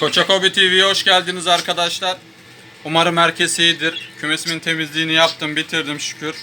Koçakobi TV'ye hoş geldiniz arkadaşlar. Umarım herkes iyidir. Kümesimin temizliğini yaptım, bitirdim şükür.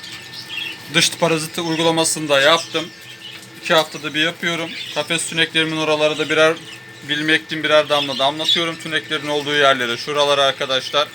Dış paraziti uygulamasını da yaptım. İki haftada bir yapıyorum. Kafes tüneklerimin oralara da birer bilmektin birer damla damlatıyorum tüneklerin olduğu yerlere. Şuralara arkadaşlar.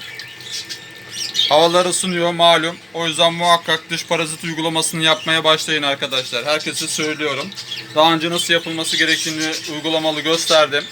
Havalar ısınıyor malum. O yüzden muhakkak dış parazit uygulamasını yapmaya başlayın arkadaşlar. Herkese söylüyorum. Daha önce nasıl yapılması gerektiğini uygulamalı gösterdim.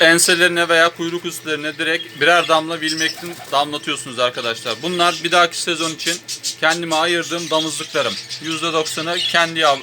Enselerine veya kuyruk üstlerine direkt birer damla Wilmectin damlatıyorsunuz arkadaşlar. Bunlar bir dahaki sezon için kendime ayırdığım damızlıklarım. %90'ı kendi yav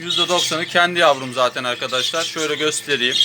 %90'ı kendi yavrum zaten arkadaşlar. Şöyle göstereyim.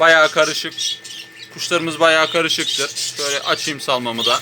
Bayağı karışık. Kuşlarımız bayağı karışıktır. Şöyle açayım salmamı da.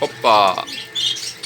Hoppa.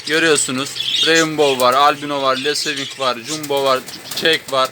Görüyorsunuz. Rainbow var, Albino var, Leseving var, Jumbo var, Çek var.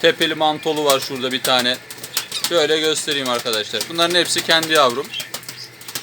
Tepeli mantolu var şurada bir tane. Şöyle göstereyim arkadaşlar. Bunların hepsi kendi yavrum.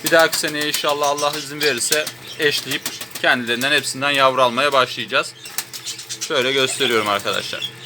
Bir dahaki seneye inşallah Allah izin verirse eşleyip kendilerinden hepsinden yavru almaya başlayacağız. Şöyle gösteriyorum arkadaşlar.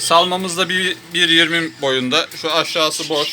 Salmamız da bir 1.20 boyunda. Şu aşağısı boş.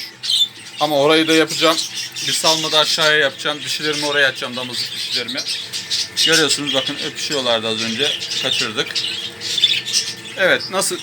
Ama orayı da yapacağım. Bir salma da aşağıya yapacağım. Dişilerimi oraya atacağım damızlık dişilerimi. Görüyorsunuz bakın öpüşüyorlardı az önce. Kaçırdık. Evet nasıl?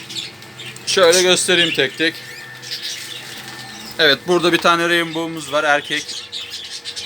Şöyle göstereyim tek tek. Evet burada bir tane rainbow'umuz var erkek.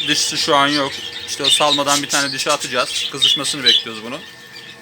Dişisi şu an yok. İşte o salmadan bir tane dişi atacağız. Kızışmasını bekliyoruz bunun.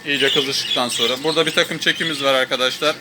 İyice kızıştıktan sonra. Burada bir takım çekimiz var arkadaşlar.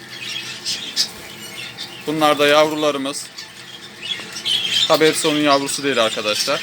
Bunlar da yavrularımız. Tabi hepsi onun yavrusu değil arkadaşlar.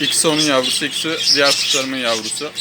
İkisi onun yavrusu, ikisi diğer kuşlarımın yavrusu.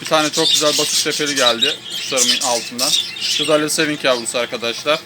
Bir tane çok güzel batık tepeli geldi kuşlarımın altından. Şu da Leseving yavrusu arkadaşlar.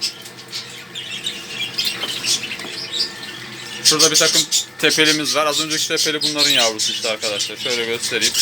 Şurada bir takım tepelimiz var. Az önceki tepeli bunların yavrusu işte arkadaşlar. Şöyle göstereyim.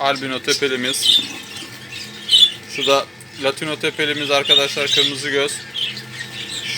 Albino tepelimiz. Şurada Latino tepelimiz arkadaşlar kırmızı göz.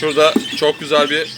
Şurada çok güzel bir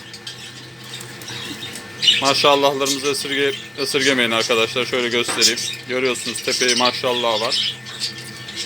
maşallahlarımızı esirge, esirgemeyin arkadaşlar. Şöyle göstereyim. Görüyorsunuz tepeyi maşallah var.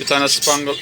Bir tane spangle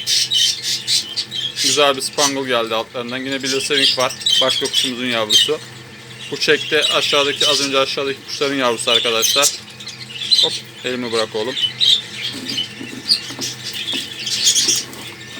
güzel bir spangle geldi altlarından. Yine bir Leseving var. Başka kuşumuzun yavrusu. Bu çekte aşağıdaki az önce aşağıdaki kuşların yavrusu arkadaşlar. Hop elimi bırak oğlum.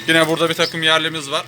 Yine burada bir takım yerlimiz var.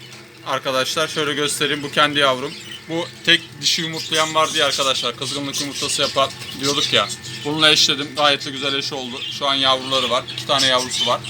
Arkadaşlar şöyle göstereyim. Bu kendi yavrum. Bu tek dişi yumurtlayan var diye arkadaşlar. Kızgınlık yumurtası yapan diyorduk ya. Bununla eşledim. Gayet de güzel eşi oldu. Şu an yavruları var. İki tane yavrusu var.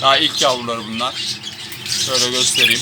Daha ilk yavruları bunlar. Şöyle göstereyim.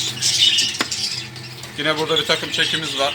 Yine burada bir takım çekimiz var.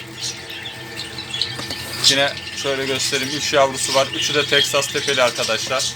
Yine şöyle göstereyim. Üç yavrusu var. Üçü de Texas tepeli arkadaşlar.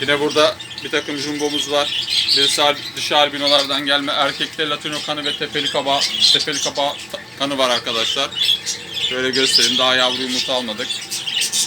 Yine burada bir takım jumbomuz var. Birisi dişi albinolardan gelme. Erkekte latino kanı ve tepeli kaba, tepeli kaba kanı var arkadaşlar. Şöyle göstereyim. Daha yavru yumurta almadık.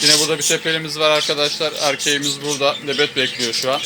Yine burada bir tepelimiz var arkadaşlar. Erkeğimiz burada. Lebet bekliyor şu an.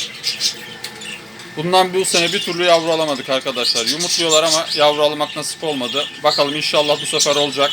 Bundan bu sene bir türlü yavru alamadık arkadaşlar. Yumurtluyorlar ama yavru almak nasip olmadı. Bakalım inşallah bu sefer olacak.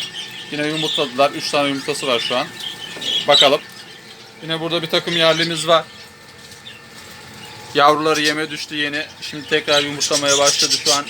Yine yumurtladılar. 3 tane yumurtası var şu an. Bakalım. Yine burada bir takım yerlimiz var. Yavruları yeme düştü yeni. Şimdi tekrar yumurtlamaya başladı. Şu an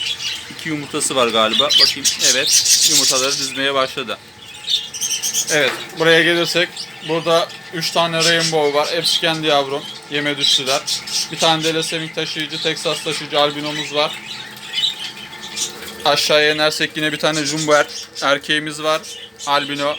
iki yumurtası var galiba. Bakayım. Evet. Yumurtaları dizmeye başladı. Evet. Buraya gelirsek burada 3 tane rainbow var. Hepsi kendi yavrum. Yeme düştüler. Bir tane de Leseving taşıyıcı, Texas taşıyıcı albinomuz var. Aşağıya inersek yine bir tane jumbo er- erkeğimiz var. Albino.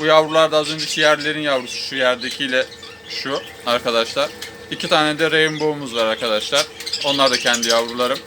Bu yavrular da az önceki yerlerin yavrusu. Şu yerdekiyle şu arkadaşlar. İki tane de rainbow'umuz var arkadaşlar. Onlar da kendi yavrularım.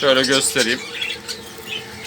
Şöyle göstereyim.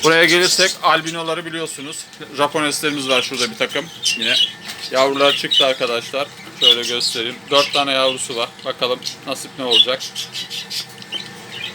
Buraya gelirsek albinoları biliyorsunuz. Japoneslerimiz var şurada bir takım. Yine yavrular çıktı arkadaşlar. Şöyle göstereyim. Dört tane yavrusu var. Bakalım nasip ne olacak.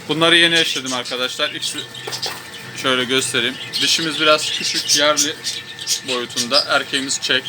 Bunları yeni eşledim arkadaşlar. İkisi şöyle göstereyim. Dişimiz biraz küçük yerli boyutunda. Erkeğimiz çek.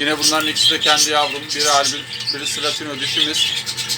Yine bunların ikisi de kendi yavrum. Biri albin, biri latino dişimiz.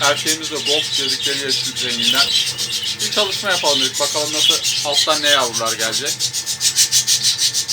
Erkeğimiz de gold dedikleri yeşil renginden. Bir çalışma yapalım dedik. Bakalım nasıl alttan ne yavrular gelecek.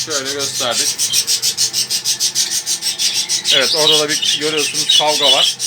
Şöyle gösterdik. Evet orada da bir görüyorsunuz kavga var.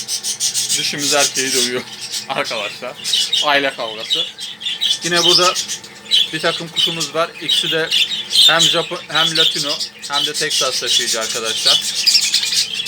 Dişimiz erkeği dövüyor arkadaşlar. Aile kavgası. Yine burada bir takım kuşumuz var. İkisi de hem Japon hem Latino hem de Texas taşıyıcı arkadaşlar.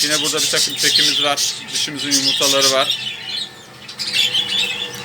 Yine burada bir takım tekimiz var. Dişimizin yumurtaları var.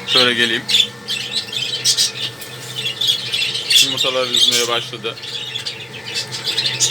Şöyle geleyim. Yumurtalar yüzmeye başladı.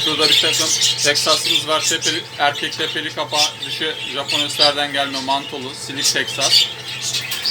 Şurada bir takım Texas'ımız var. Tepeli, erkek tepeli kapağı, dışı Japoneslerden gelme mantolu, silik Texas.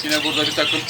Yine burada bir takım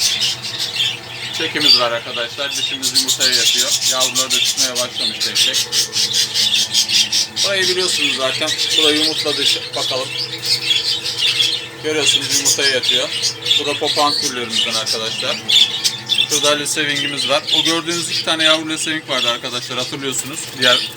çekimiz var arkadaşlar. Dişimiz yumurtaya yatıyor. Yavruları da çıkmaya başlamış tek tek. Burayı biliyorsunuz zaten. Burayı yumurtladı. Bakalım. Görüyorsunuz yumurtaya yatıyor. Bu da papağan türlerimizden arkadaşlar. Şurada Leseving'imiz var. O gördüğünüz iki tane yavru Leseving vardı arkadaşlar hatırlıyorsunuz. Diğer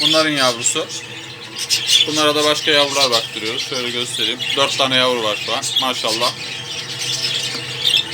bunların yavrusu. Bunlara da başka yavrular baktırıyoruz. Şöyle göstereyim. Dört tane yavru var şu an. Maşallah.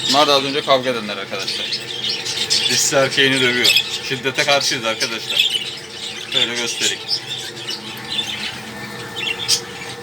Bunlar da az önce kavga edenler arkadaşlar. Dişisi erkeğini dövüyor. Şiddete karşıyız arkadaşlar. Şöyle göstereyim.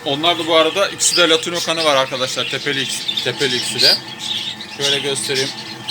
Onlar da bu arada ikisi de Latino kanı var arkadaşlar. Tepeli, tepeli ikisi de. Şöyle göstereyim.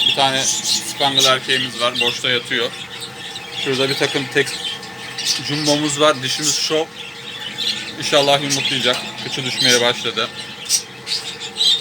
Bir tane Spangle erkeğimiz var. Boşta yatıyor. Şurada bir takım tek jumbomuz var. Dişimiz şov. İnşallah yumurtlayacak. Kıçı düşmeye başladı.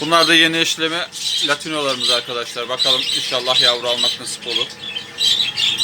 Bunlar da yeni eşleme latinolarımız arkadaşlar. Bakalım inşallah yavru almak nasip olur.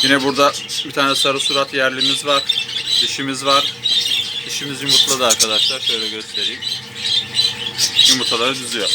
Yine burada bir tane sarı surat yerlimiz var. Dişimiz var. Dişimiz yumurtladı arkadaşlar. Şöyle göstereyim. Yumurtaları düzüyor.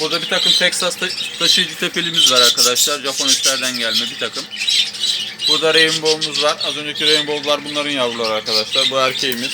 Burada bir takım Texas ta- taşıyıcı tepelimiz var arkadaşlar. Japoneslerden gelme bir takım. Burada rainbow'umuz var. Az önceki rainbow'lar bunların yavruları arkadaşlar. Bu erkeğimiz.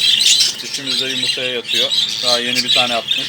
Dişimiz de yumurtaya yatıyor. Daha yeni bir tane atmış.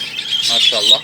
Maşallah.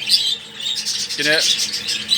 Yine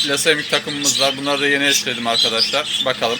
Lasemik takımımız var. Bunları da yeni eşledim arkadaşlar. Bakalım.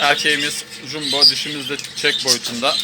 Erkeğimiz Jumbo, dişimiz de çek boyutunda.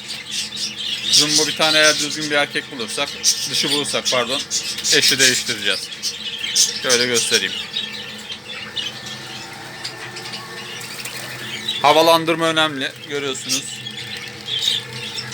Jumbo bir tane eğer düzgün bir erkek bulursak, dişi bulursak pardon, eşi değiştireceğiz. Şöyle göstereyim. Havalandırma önemli. Görüyorsunuz.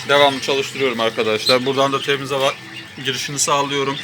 Devamlı çalıştırıyorum arkadaşlar. Buradan da temiz hava girişini sağlıyorum.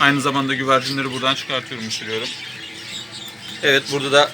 Aynı zamanda güvercinleri buradan çıkartıyorum, uçuruyorum. Evet burada da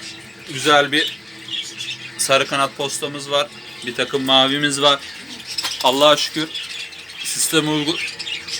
güzel bir sarı kanat postamız var. Bir takım mavimiz var. Allah'a şükür sistemi uygu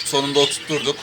sonunda oturtturduk.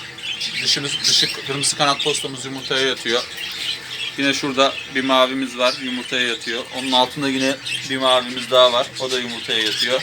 Dışımız, dışı kırmızı kanat postamız yumurtaya yatıyor. Yine şurada bir mavimiz var yumurtaya yatıyor. Onun altında yine bir mavimiz daha var. O da yumurtaya yatıyor.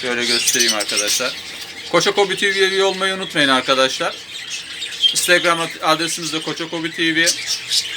Şöyle göstereyim arkadaşlar. Koçakobi TV'ye üye olmayı unutmayın arkadaşlar. Instagram adresimiz de Koçakobi TV.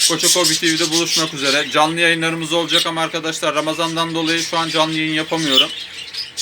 Koçakobi TV'de buluşmak üzere. Canlı yayınlarımız olacak ama arkadaşlar Ramazan'dan dolayı şu an canlı yayın yapamıyorum.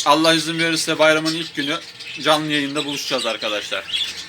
Allah izin verirse bayramın ilk günü canlı yayında buluşacağız arkadaşlar.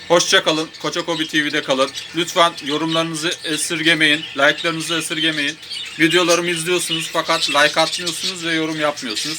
Hoşça kalın. Koçakobi TV'de kalın. Lütfen yorumlarınızı esirgemeyin. Like'larınızı esirgemeyin. Videolarımı izliyorsunuz fakat like atmıyorsunuz ve yorum yapmıyorsunuz.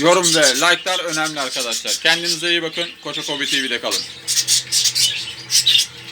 Yorum ve like'lar önemli arkadaşlar. Kendinize iyi bakın. Koçakobi TV'de kalın.